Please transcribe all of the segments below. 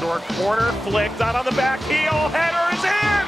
Short corner, flicked out on the back heel, header is in!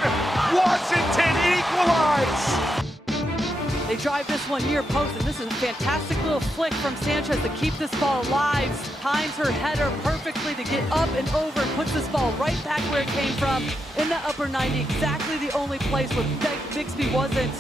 Washington equalize! They drive this one near post, and this is a fantastic little flick from Sanchez to keep this ball alive. Times her header perfectly to get up and over and puts this ball right back where it came from in the upper 90, exactly the only place where Bixby wasn't.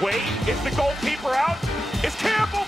Wait, is the goalkeeper out? Is Campbell